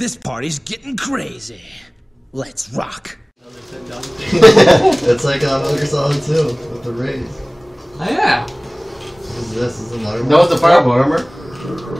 This party's getting crazy. Let's rock. it's like on Metal Gear Solid 2 with the rays. Oh yeah. What is this? This is another one? That was the fireball, remember?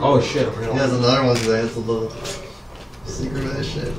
Oh shit! I forgot. Yeah, there's another one today. It's a little secret of this shit.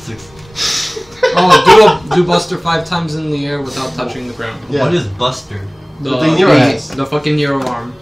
Six. Oh, do a, do Buster five times in the air without touching the ground. Yeah. What is Buster? The, The thing Nero the, the fucking Nero arm.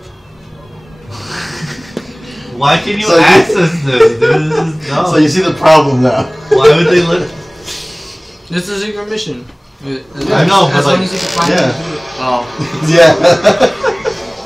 Why can you So you- access this, dude? This is dumb. So you see the problem now. Why would they let? This is a secret mission. Uh, I know, but as long like- as you can find yeah. it. Oh, yeah.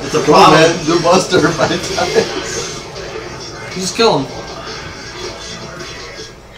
It's a Come on, problem. man. Do Buster five times. you just kill him.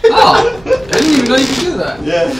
Oh, I didn't even know you could do that. Yeah.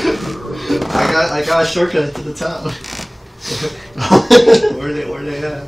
I got I got a shortcut to the town. where they where they at?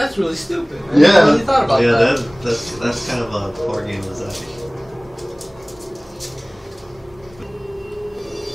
That's really stupid. I Yeah. never really thought about yeah, that. that. that's that's kind of a poor game design.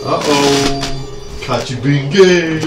Uh oh. Caught you being gay.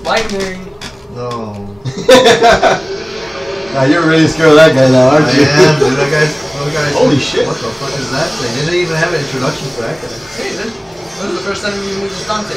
Lightning. No. now you're really scared of that guy now, aren't you? I am, dude. That guy's. That guy's Holy shit. What the fuck is that thing? They didn't even have an introduction for that guy. Hey, this, this is the first time you meet Dante.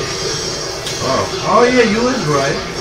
Oh. Oh yeah, you was right.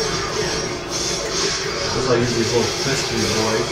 That's why I use these little fisty boys.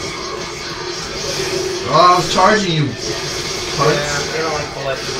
Oh, I was charging you. Cunts. they don't like collecting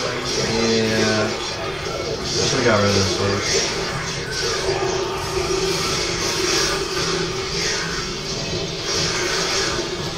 Yeah. I should have got rid of this first.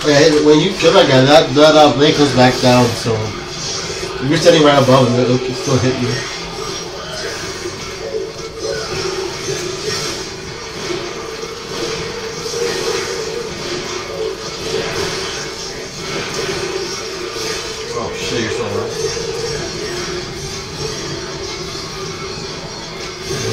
Okay, when you kill that guy, that that uh, blade goes back down. So if you're standing right above him, it'll still hit you.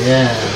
Yeah.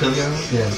Did I kill the guy? Yeah.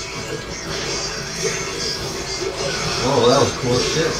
Oh, that was cool as shit.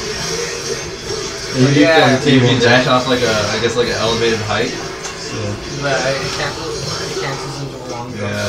And you Yeah. on the you can dash off like a, I guess like an elevated height. Yeah. But it cancels, it cancels into a long jump. Yeah.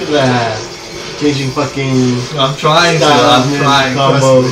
Look at that. Changing fucking I'm trying to. styles, I'm man, trying. trust combos.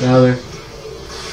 me. Now there.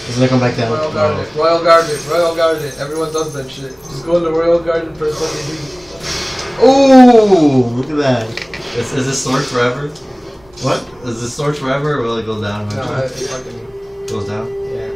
Doesn't it come back down? Royal Garden, Royal Garden, Royal Garden. Everyone does that shit. Just go in the Royal Garden for a fucking Ooh, look at that. Is, is this sword forever? What? Is this sword forever or will it go down No, it fucking goes down? yeah.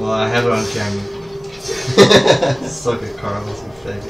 Well, I have it on camera. Suck it, Carl. It's a fake.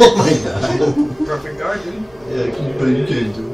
oh my god. Perfect garden. Yeah, but you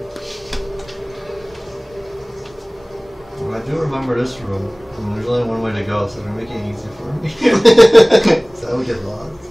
can't do it. Well, I do remember this room. And there's only one way to go, so they're making it easy for me. so I would get lost.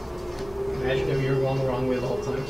Imagine if you were going the wrong way the whole time.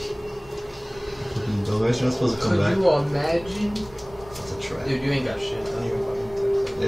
The way you're supposed to come Could back. you imagine? That's a trap. Dude, you ain't got shit. I don't even fucking touch that.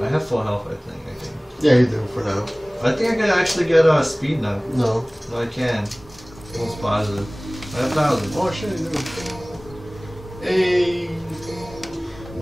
Yeah. I have full health, I think. I think. yeah, you do for now. I think I can actually get uh, speed now. No. No, I can. Almost positive. I have thousand. Oh shit, you do. Hey.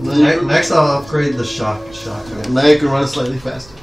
Ne- next, I'll upgrade the shock shotgun. Now you can run slightly faster.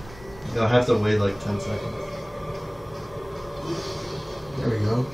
I'll have to wait like 10 seconds. There we go.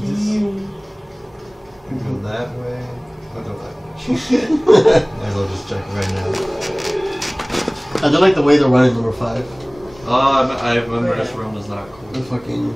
Just mm. Go that way. I'll go that way. Might as well just check right now. I don't like the way they're running number five. Oh, I I remember this room was not cool. The cool. fucking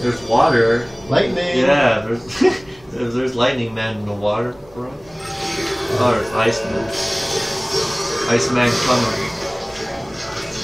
There's water. lightning. Yeah, there's there's, there's lightning man in the water. Oh, there's Iceman. Iceman coming.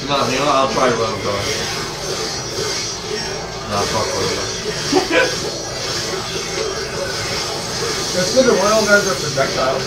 No, you know, I'll try Royal Guard. Nah, fuck Royal Guard. Consider Royal Guards are projectiles.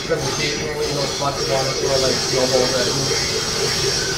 Because occasionally those flex want to throw like snowballs at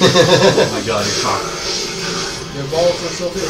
Oh my god, you're cocked. Your balls are so big.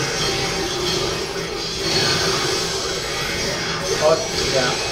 Oh, yeah.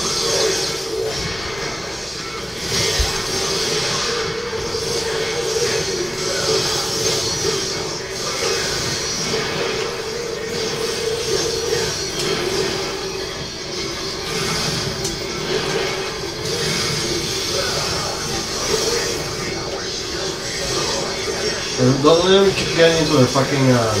Don't let him keep getting into a fucking um,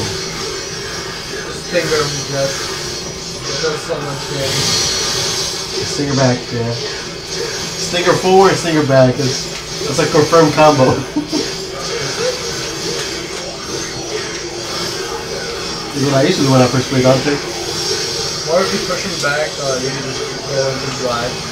Stinger it does so much damage. stinger back, yeah. Stinger forward, stinger back. That's, that's a confirmed combo. Is what I used to do when I first played Dante. Or if you push him back, uh, you can just go into drive.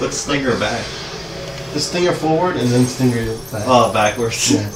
What's Stinger back? The stinger forward and then stinger back. Oh, backwards. Yeah.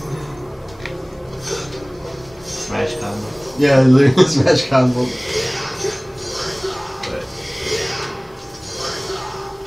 Smash combo. Yeah, literally smash combo.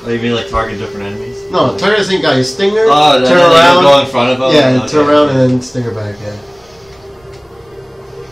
Oh, you mean like target different enemies? No, target the same guy. Stinger, Oh, turn around. go in front of them? yeah, Okay. turn around and then stinger back, yeah.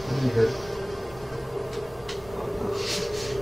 That'd be good.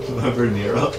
Remember Nero?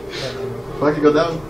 If I could go down.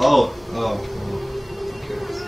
Oh, oh. oh. Who cares?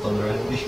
Thunder enemy.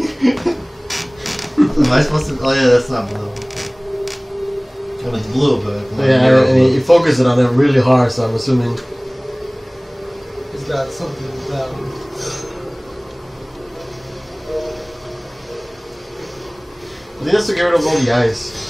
Am I supposed to? Oh yeah, that's not blue. Well, it's blue, but not Yeah, Nero and he, blue. he focused it on it really hard, so I'm assuming. He's got something down. I think that's to get rid of all the eyes.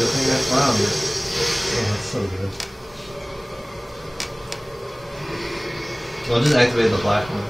Good thing I found it. Oh, that's so good. I'll just activate the black one.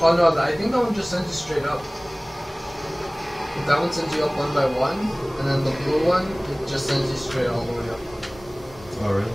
Oh no, I think that one just sends you straight up. That one sends you up one by one, and then the blue one, it just sends you straight all the way up. Oh really?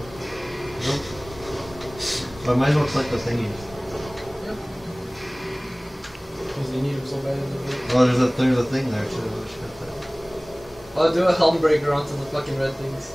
But I might as well collect the thingies. Because you need them so bad in. Oh, there's a there's a thing there too. I should get that. I'll do a helm breaker onto the fucking red things.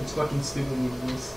It's fucking stupid when you do this.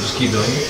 Just keep doing it.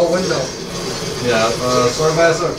Oh, window. Yeah, uh, sword by sword.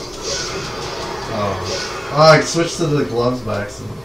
Oh. Oh, I switched to the gloves by accident.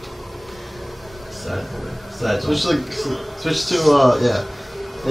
Sad boy. Sad Switch boy. to switch to uh yeah,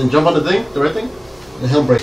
and jump on the thing, the red thing, and helm break.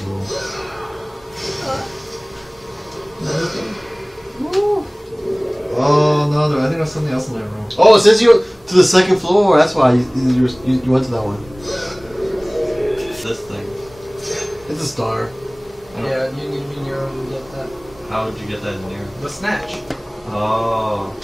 Oh no, there, I think there's something else in that room. Oh, it says you to the second floor. That's why you, you, you, you went to that one. It's This thing. It's a star. Yeah, you need to be near him to get that. How would you get that in there? The snatch. Oh.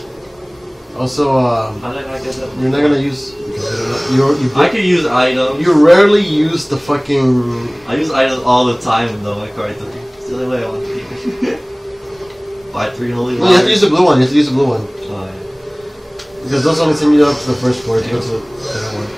Also, um, How did I get that? you're not gonna use. You're, you I could use items. you rarely use the fucking. I use items all the time though. the my card. It's the only way I want to keep it. Buy three holy No, you have to use the blue one. You have to use the blue one Oh, yeah. because those only send you up to the first floor. To go to the second one.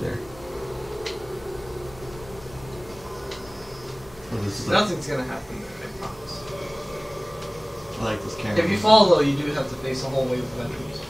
There. This is a, Nothing's gonna happen there, I promise. I like this camera. If you fall though, you do have to face a whole wave of enemies.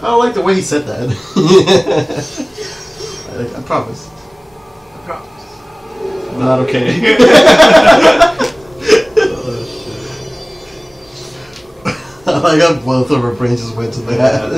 I don't like the way he said that. I, I promise. I'm not okay. Oh, I got both of our brains just went to that.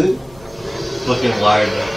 Fucking wired up.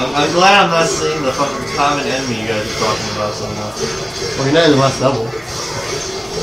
I'm, I'm glad I'm not seeing the fucking common enemy you guys are talking about so much. well, you're not in the last level.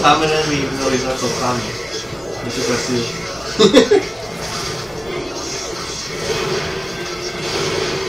Common enemy even though he's not so common. This is what I see.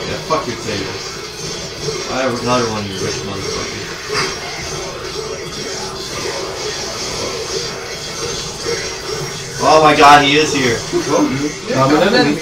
Yeah, fuck your tables. I have another one you rich motherfuckers. Oh my god, he is here. Common enemy.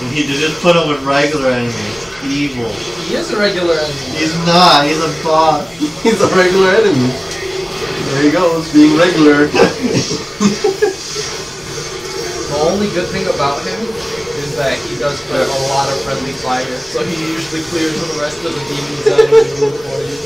And he just put him with regular enemies. Evil. He is a regular enemy. He's not, he's a boss. He's a regular enemy. There he goes, being regular. The only good thing about him that he does put a lot of friendly fire, so he usually clears the rest of the demons out of the room for you.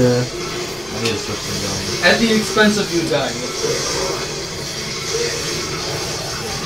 Yeah. I need to switch some guns. At the expense of you dying, of course.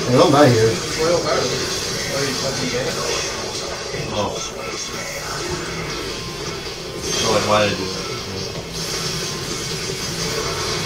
I don't die here. Royal Guard. Are you fucking gay? Oh. Oh, like, why did I do that?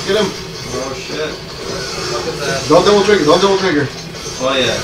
Get him. Oh, shit. Look at that. Don't double trigger. Don't double trigger. Oh, yeah.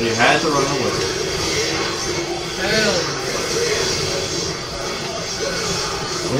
You had to run away. Hell.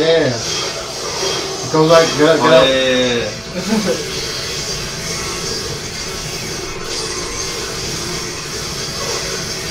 Yeah. He comes back. Get up. Oh, Get up. yeah, yeah, yeah.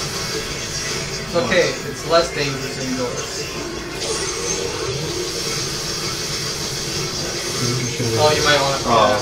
It's okay. It's less dangerous indoors. Oh, you might want to. Oh.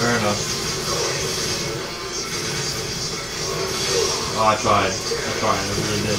Fair enough. Oh, I tried. I tried. I really did.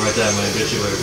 Write that in my obituary.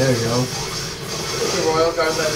There you go. The Royal Guard that.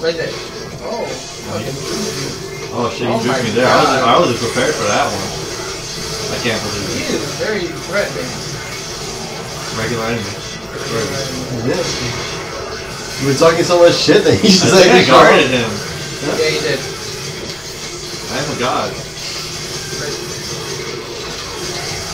Right there. Oh. Fucking. Oh shit, you Oh juked me there. I wasn't, I wasn't prepared for that one. I can't believe it. He it. is very threatening. Regular enemy. Yeah. You were talking so much shit that he just I like think I guarded him. Yeah, he did. I forgot.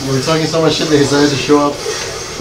We were talking so much shit that he decided to show up.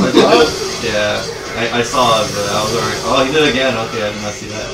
I did. yeah, I, I saw it, but I was already. Oh, he did it again. Okay, I did not see that.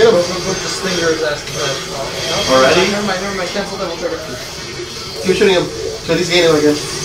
Get him. Go, go, go, just stinger his ass to death. Oh, no, Already? Never mind, never mind. Cancel double trigger. Keep shooting him. So he's getting him again.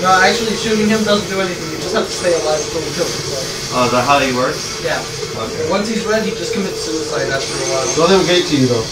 No, actually, shooting him doesn't do anything. You just have to stay alive until he kills himself. Oh, is that how he works? Yeah. Okay. Once he's red, he just commits suicide after a while. Don't let him get to you though.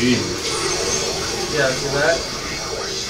Jesus. Yeah, see that?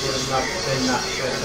Would have not been not good.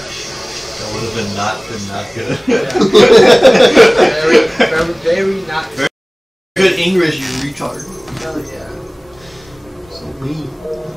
That would have been not been not good. Yeah. very, very, very not good. good English, you retard. Hell yeah. Mean.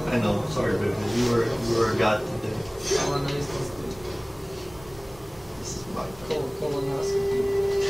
I know. Sorry, baby. You were you were a god today. Colonize this dude. This is my Col- colonoscopy.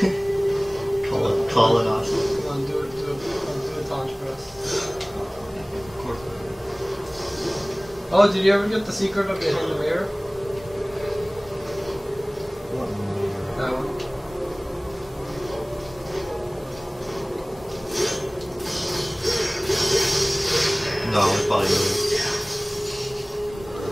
colon colonoscopy. Come on, do it, do it, do a taunt for us. Of course. Oh, did you ever get the secret of getting the mirror?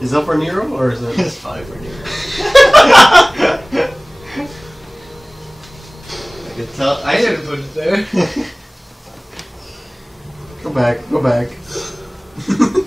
Is that for Nero or is that? it's probably for Nero. I could tell. I I should. didn't put it there. Go back. Go back.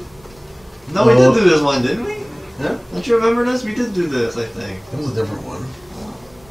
No, we Oh. did do this one, didn't we? Yeah. Don't you remember this? We did do this, I think. That was a different one.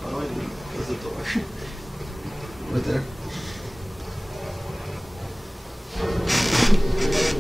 How do I do? Where's the door? Right there.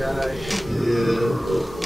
Oh yeah.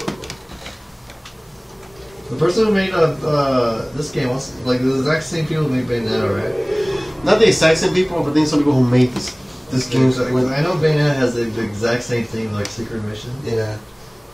The person who made uh, uh, this game, was like the exact same people who made Bayonetta, right? Not the exact same people, but I think some people who made this this game. Exactly. With, I know Bayonetta has the, the exact same thing, like secret mission. yeah.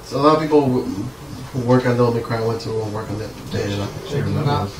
So a lot of people who, who work on Devil May Cry went to go work on that. Yeah, Yeah. I did not.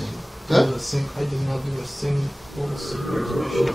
Huh? Do a sing- I did not do a single secret mission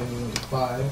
in five.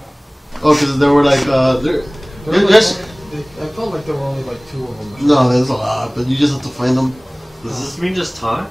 Oh, because there were like uh, there. There were like There's, only- they- I felt like there were only like two of them. no, there's a lot, but you just have to find them. Does this mean just taunt?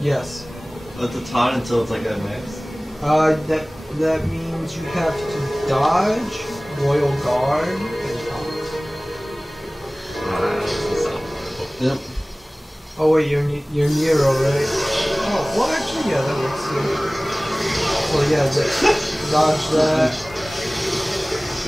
Yes. Let the taunt until it's like at max. Uh, that that means you have to dodge, royal guard, and taunt. This is so- Yep. Oh wait, you're Ne- you're Nero, right? Oh, well actually, yeah, that works. Yeah. So yeah, dodge that,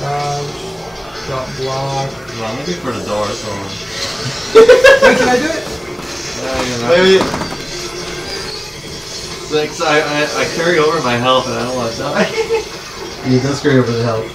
dodge, drop block. Well, I'm looking for the door, so. Wait, can I do it? Yeah, you're not- Wait, wait. Like, so I, I, I carry over my health and I don't want to die. Yeah, that's great over the help.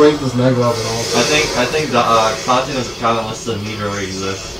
rank does not go up at all. I think I think the uh, continent's kind of less than meter exists.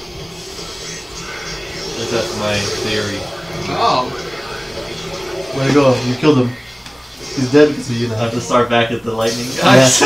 If that's my theory. Oh, Way to go, you killed him. He's dead because of you I have to start back at the lightning guys.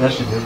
Yes, you did.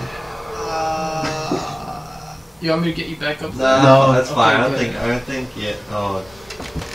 you want me to get you back up? nah, No. that's fine. I don't think I don't think yeah. Oh,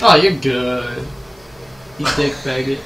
Oh, you're good. You dick faggot.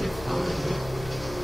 You're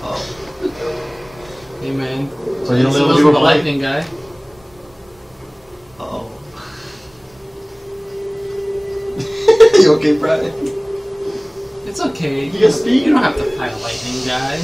oh. Hey man. So you don't live with you the were lightning guy. Oh. you okay, Brian? It's okay. You can speak? You don't have to fight a lightning guy.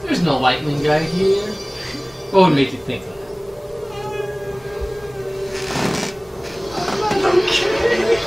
There's no lightning guy here. What would make you think of that? Okay. I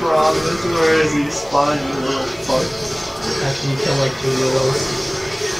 promise. Where is he spawn, you little fuck? After you kill like three of those.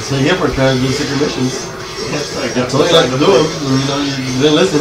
So you get for trying to do secret missions. Yes, I I got told you not to do them, you know, you didn't listen.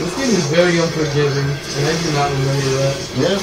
This game is very unforgiving, and I do not remember that. Yeah.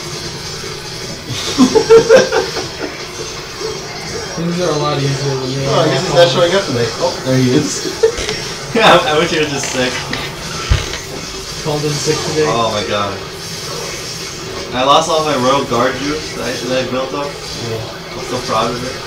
Things are a lot easier than they Oh, I guess he's not showing up today. Oh, there he is. Yeah, I wish he was just sick. Called in sick today. Oh my god. I lost all my royal guard juice that I, that I built up. Yeah. I'm so proud of it.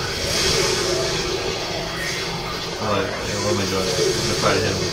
Oh, am I doing? I'm gonna try to hit him.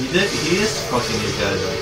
He did. He is fucking these guys up.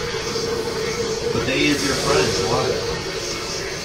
But they is your friends. Why?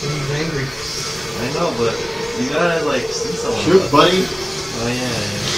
He's angry. I know, but you gotta like see someone. Shoot, about buddy. Oh yeah, yeah.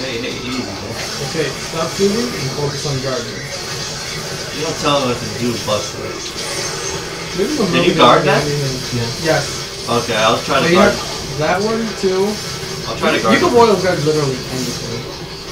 Hey, hey, easy. Man. Okay, stop shooting and focus on guarding. You don't tell them what to do, Buster. Maybe the Did you movie guard doesn't that? have Yeah. Yes. Okay, I'll try to guard. that one too. I'll try to guard. you can him. royal guard literally anything.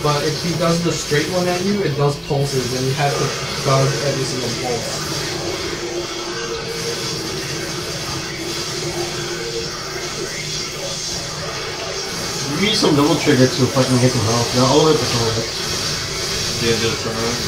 But if he does the straight one at you, it does pulses, and you have to guard every single pulse. You use some double trigger to fucking get some health. Not all of it, but some of it. You gonna do it tomorrow?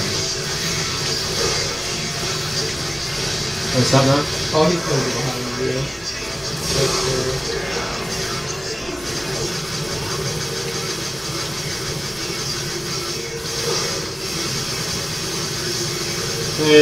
Hey, stop now. Oh, he's gonna be behind you. Right.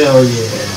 Hell yeah.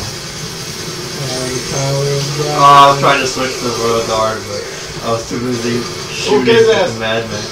And power. Oh, I was trying to switch to Royal Guard, but I was too busy get his ass. the madman.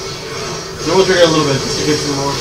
Double trigger a little bit just to get some more.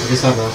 I guess not now.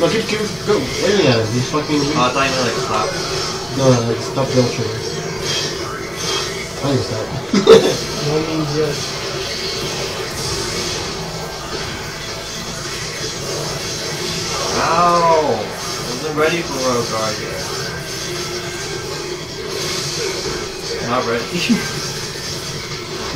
No, keep, keep, go, aiming at him. He's fucking. Oh, I thought you meant like stop. No, no, like, stop double trigger. I think stop. No means yes. Ow! Wasn't ready for Royal Guard yet. Not ready.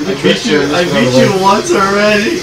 I beat trick you. I beat you away. once already.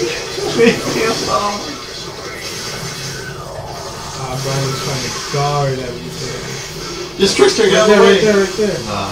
Leave me alone. Ah, Brian was trying to guard everything. Just trickster, get Right out of there, the right way. there, right there. Nah,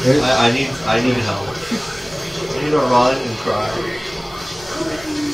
Right? I, I need I need help. I need to run and cry.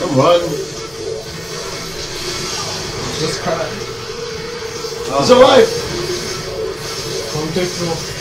Come run. Just cry. Oh, He's alive! Don't take no.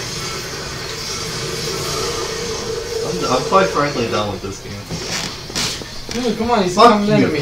I'm, I'm quite frankly done with this game. Dude, come on, he's Fuck coming you. enemy.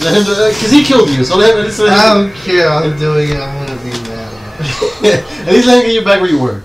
Let him do that, because he killed you, so let him. So I don't care. I'm doing it. I'm gonna be mad. At least let him get you back where you were.